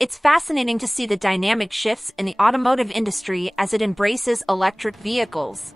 It's fascinating to see the dynamic shifts in the automotive industry as it embraces electric vehicles.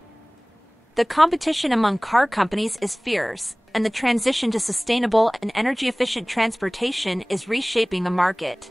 The competition among car companies is fierce, and the transition to sustainable and energy-efficient transportation is reshaping the market.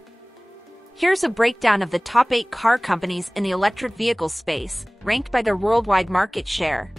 Here's a breakdown of the top 8 car companies in the electric vehicle space, ranked by their worldwide market share.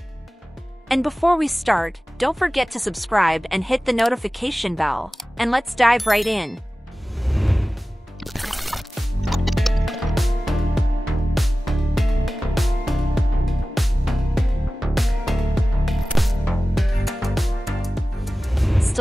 And before we start, don't forget to subscribe and hit the notification bell. And let's dive right in.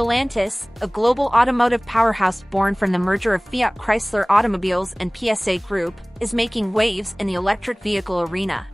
Stellantis, a global automotive powerhouse born from the merger of Fiat Chrysler Automobiles and PSA Group, is making waves in the electric vehicle arena.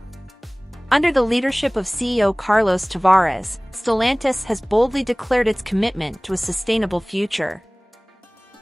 Under the leadership of CEO Carlos Tavares, Stellantis has boldly declared its commitment to a sustainable future.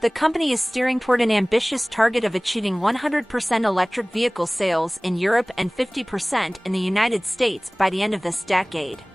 The company is steering toward an ambitious target of achieving 100% electric vehicle sales in Europe and 50% in the United States by the end of this decade.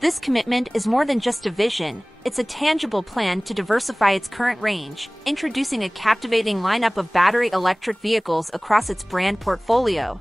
This commitment is more than just a vision, it's a tangible plan to diversify its current range, introducing a captivating lineup of battery electric vehicles across its brand portfolio.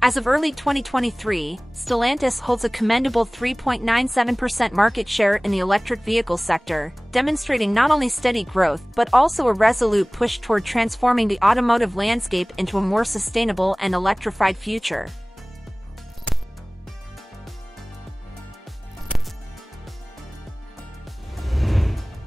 As of early 2023, Stellantis holds a commendable 3.97% market share in the electric vehicle sector, demonstrating not only steady growth but also a resolute push toward transforming the automotive landscape into a more sustainable and electrified future.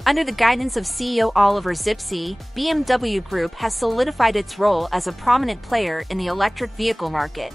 Under the guidance of CEO Oliver Zipse, BMW Group has solidified its role as a prominent player in the electric vehicle market.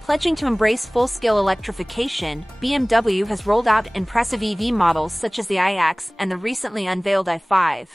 Pledging to embrace full-scale electrification, BMW has rolled out impressive EV models such as the iX and the recently unveiled i5.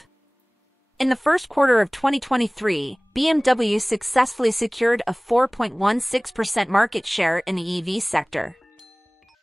In the first quarter of 2023, BMW successfully secured a 4.16% market share in the EV sector.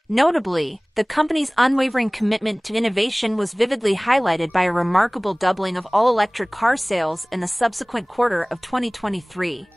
Notably, the company's unwavering commitment to innovation was vividly highlighted by a remarkable doubling of all-electric car sales in the subsequent quarter of 2023.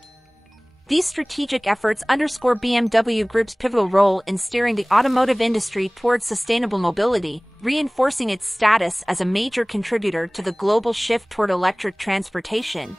These strategic efforts underscore BMW Group's pivotal role in steering the automotive industry towards sustainable mobility, reinforcing its status as a major contributor to the global shift toward electric transportation.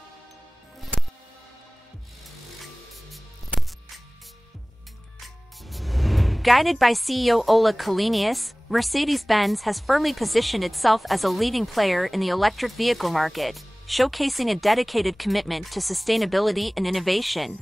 Guided by CEO Ola Källenius, Mercedes-Benz has firmly positioned itself as a leading player in the electric vehicle market, showcasing a dedicated commitment to sustainability and innovation.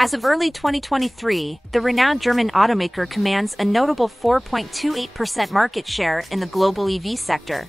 As of early 2023, the renowned German automaker commands a notable 4.28% market share in the global EV sector.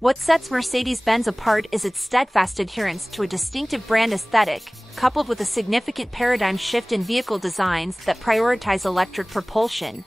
What sets Mercedes-Benz apart is its steadfast adherence to a distinctive brand aesthetic, coupled with a significant paradigm shift in vehicle designs that prioritize electric propulsion.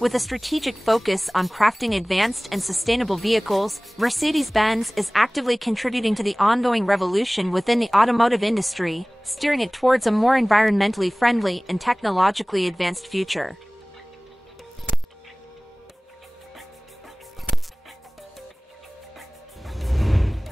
With a strategic focus on crafting advanced and sustainable vehicles, Mercedes-Benz is actively contributing to the ongoing revolution within the automotive industry, steering it towards a more environmentally friendly and technologically advanced future.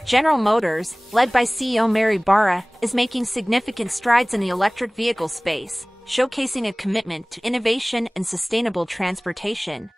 General Motors, led by CEO Mary Barra, is making significant strides in the electric vehicle space, showcasing a commitment to innovation and sustainable transportation.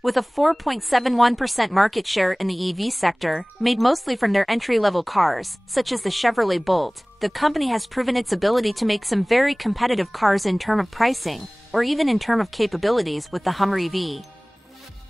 With a 4.71% market share in the EV sector, made mostly from their entry-level cars, such as the Chevrolet Bolt, the company has proven its ability to make some very competitive cars in term of pricing, or even in term of capabilities with the Hummer EV.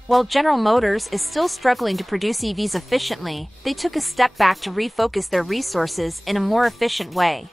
While General Motors is still struggling to produce EVs efficiently, they took a step back to refocus their resources in a more efficient way.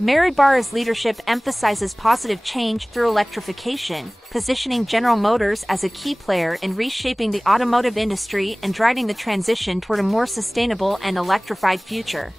Mary Barra's leadership emphasizes positive change through electrification, positioning General Motors as a key player in reshaping the automotive industry and driving the transition toward a more sustainable and electrified future.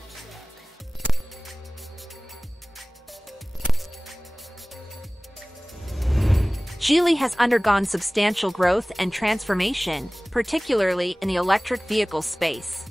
Geely has undergone substantial growth and transformation, particularly in the electric vehicle space.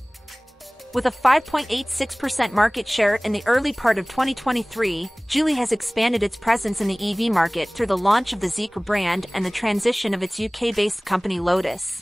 With a 5.86% market share in the early part of 2023, Geely has expanded its presence in the EV market through the launch of the Zeekr brand and the transition of its UK-based company Lotus.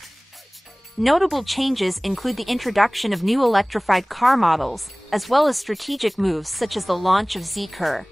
Notable changes include the introduction of new electrified car models, as well as strategic moves such as the launch of Zeekr.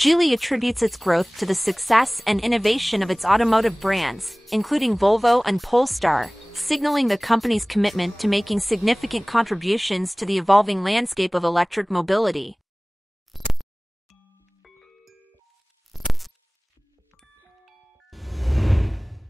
Geely attributes its growth to the success and innovation of its automotive brands, including Volvo and Polestar, signaling the company's commitment to making significant contributions to the evolving landscape of electric mobility.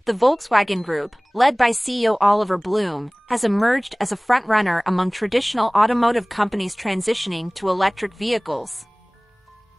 The Volkswagen Group, led by CEO Oliver Blume, has emerged as a frontrunner among traditional automotive companies transitioning to electric vehicles.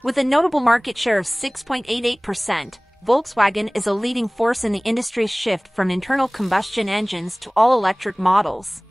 With a notable market share of 6.88%, Volkswagen is a leading force in the industry's shift from internal combustion engines to all-electric models.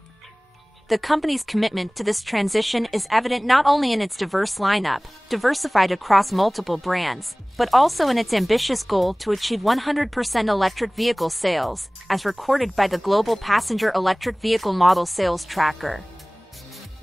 The company's commitment to this transition is evident not only in its diverse lineup, diversified across multiple brands, but also in its ambitious goal to achieve 100% electric vehicle sales, as recorded by the Global Passenger Electric Vehicle Model Sales Tracker.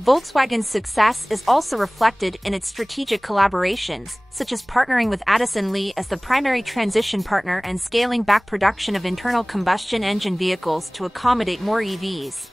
Volkswagen's success is also reflected in its strategic collaborations, such as partnering with Addison Lee as the primary transition partner and scaling back production of internal combustion engine vehicles to accommodate more EVs.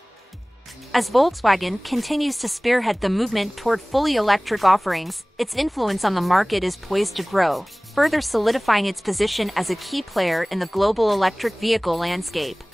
As Volkswagen continues to spearhead the movement toward fully electric offerings, its influence on the market is poised to grow, further solidifying its position as a key player in the global electric vehicle landscape.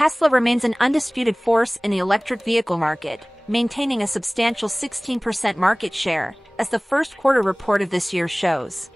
Tesla remains an undisputed force in the electric vehicle market, maintaining a substantial 16% market share, as the first quarter report of this year shows.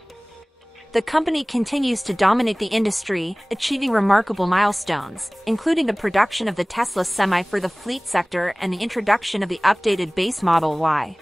The company continues to dominate the industry, achieving remarkable milestones, including the production of the Tesla Semi for the fleet sector and the introduction of the updated base model Y.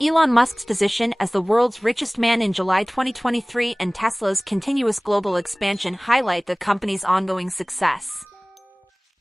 Elon Musk's position as the world's richest man in July 2023 and Tesla's continuous global expansion highlight the company's ongoing success.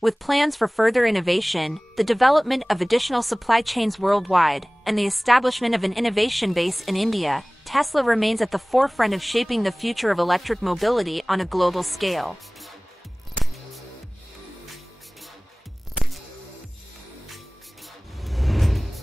With plans for further innovation, the development of additional supply chains worldwide, and the establishment of an innovation base in India, Tesla remains at the forefront of shaping the future of electric mobility on a global scale.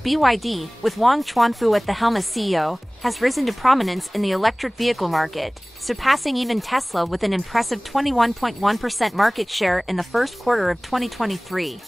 BYD, with Wang Chuanfu at the helm as CEO, has risen to prominence in the electric vehicle market, surpassing even Tesla with an impressive 21.1% market share in the first quarter of 2023.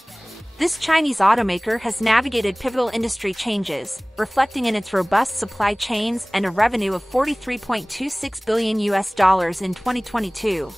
This Chinese automaker has navigated pivotal industry changes, reflecting in its robust supply chains and a revenue of 43.26 billion US dollars in 2022.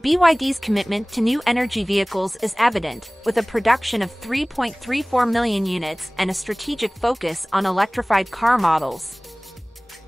BYD's commitment to new energy vehicles is evident, with a production of 3.34 million units and a strategic focus on electrified car models.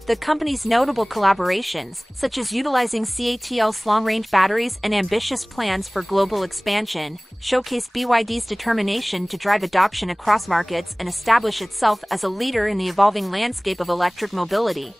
The company's notable collaborations, such as utilizing CATL's long-range batteries and ambitious plans for global expansion, showcase BYD's determination to drive adoption across markets and establish itself as a leader in the evolving landscape of electric mobility.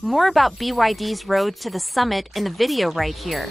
More about BYD's road to the summit in the video right here.